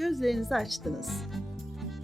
Gözlerinizi açtınız.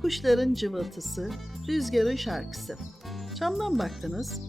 Kuşların cıvıltısı, rüzgarın şarkısı. Camdan baktınız.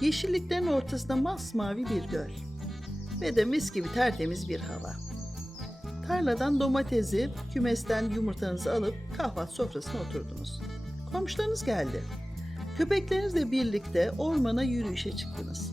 Yeşilliklerin ortasında masmavi bir göl. Ve de mis gibi tertemiz bir hava. Tarladan domatesi, kümesten yumurtanızı alıp kahvaltı sofrasına oturdunuz. Komşularınız geldi. Köpeklerinizle birlikte ormana yürüyüşe çıktınız.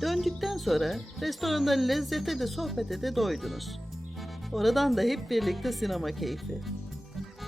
Döndükten sonra restoranda lezzete de sohbete de doydunuz. Oradan da hep birlikte sinema keyfi.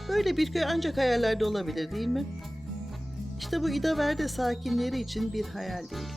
Böyle bir köy ancak hayallerde olabilir değil mi? İşte bu İdaverde sakinleri için bir hayal değil.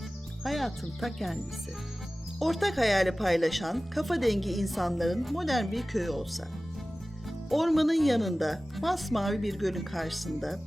Hayatın ta kendisi. Ortak hayali paylaşan, kafa dengi insanların modern bir köyü olsa. Ormanın yanında, masmavi bir gölün karşısında,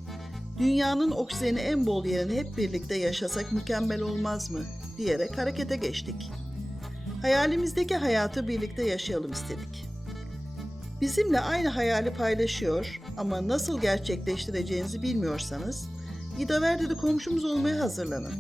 dünyanın oksijeni en bol yerini hep birlikte yaşasak mükemmel olmaz mı diyerek harekete geçtik. Hayalimizdeki hayatı birlikte yaşayalım istedik. Bizimle aynı hayali paylaşıyor ama nasıl gerçekleştireceğinizi bilmiyorsanız İdaver'de de komşumuz olmaya hazırlanın.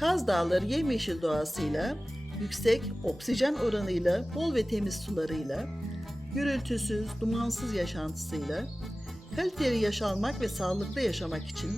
Kaz Dağları yemyeşil doğasıyla, yüksek oksijen oranıyla, bol ve temiz sularıyla, gürültüsüz, dumansız yaşantısıyla, kaliteli yaşanmak ve sağlıklı yaşamak için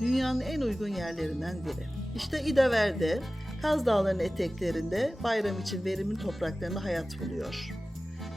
dünyanın en uygun yerlerinden biri. İşte İdaver'de, Kaz Dağları'nın eteklerinde bayram için verimin topraklarında hayat buluyor.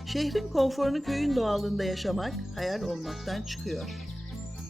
Şehrin konforunu köyün doğalında yaşamak hayal olmaktan çıkıyor.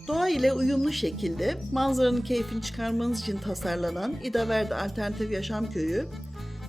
Doğa ile uyumlu şekilde manzaranın keyfini çıkarmanız için tasarlanan İdaverde Alternatif Yaşam Köyü,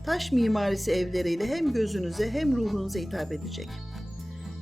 taş mimarisi evleriyle hem gözünüze hem ruhunuza hitap edecek.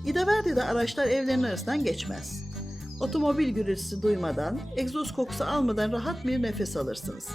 İdaverde'de araçlar evlerin arasından geçmez. Otomobil gürültüsü duymadan, egzoz kokusu almadan rahat bir nefes alırsınız.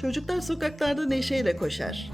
Çocuklar sokaklarda neşeyle koşar.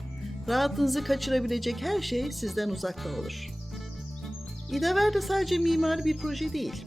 Rahatınızı kaçırabilecek her şey sizden uzakta olur. İdaverde sadece mimari bir proje değil,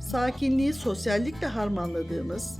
sakinliği sosyallikle harmanladığımız,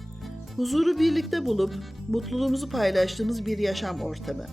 huzuru birlikte bulup mutluluğumuzu paylaştığımız bir yaşam ortamı.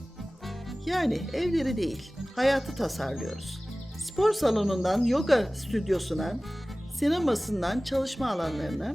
Yani evleri değil, hayatı tasarlıyoruz. Spor salonundan yoga stüdyosuna, sinemasından çalışma alanlarına,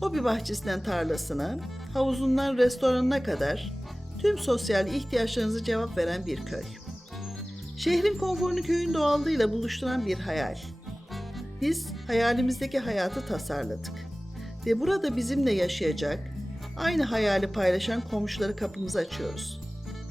hobi bahçesinden tarlasına, havuzundan restoranına kadar tüm sosyal ihtiyaçlarınızı cevap veren bir köy. Şehrin konforunu köyün doğallığıyla buluşturan bir hayal. Biz hayalimizdeki hayatı tasarladık. Ve burada bizimle yaşayacak, aynı hayali paylaşan komşuları kapımızı açıyoruz.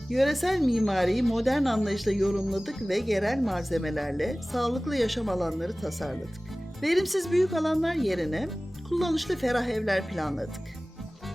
Yöresel mimariyi modern anlayışla yorumladık ve yerel malzemelerle sağlıklı yaşam alanları tasarladık. Verimsiz büyük alanlar yerine kullanışlı ferah evler planladık.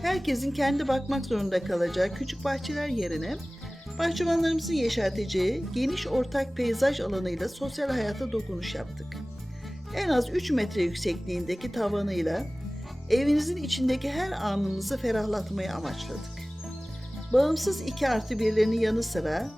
Herkesin kendi bakmak zorunda kalacağı küçük bahçeler yerine bahçıvanlarımızın yeşerteceği geniş ortak peyzaj alanıyla sosyal hayata dokunuş yaptık en az 3 metre yüksekliğindeki tavanıyla evinizin içindeki her anınızı ferahlatmayı amaçladık. Bağımsız 2 artı 1'lerin yanı sıra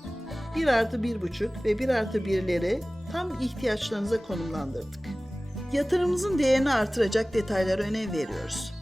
1 artı 1,5 ve 1 artı 1'leri tam ihtiyaçlarınıza konumlandırdık. Yatırımımızın değerini artıracak detaylara önem veriyoruz.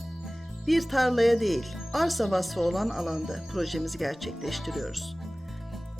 Bir tarlaya değil, arsa vasfı olan alanda projemizi gerçekleştiriyoruz.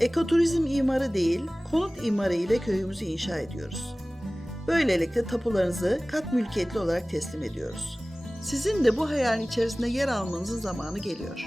Ekoturizm imarı değil, konut imarı ile köyümüzü inşa ediyoruz. Böylelikle tapularınızı kat mülkiyetli olarak teslim ediyoruz. Sizin de bu hayalin içerisinde yer almanızın zamanı geliyor.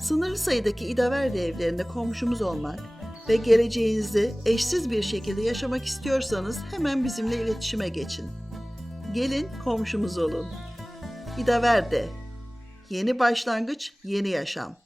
Sınırlı sayıdaki İdaverde evlerinde komşumuz olmak ve geleceğinizi eşsiz bir şekilde yaşamak istiyorsanız hemen bizimle iletişime geçin. Gelin komşumuz olun. İdaverde. Yeni başlangıç, yeni yaşam.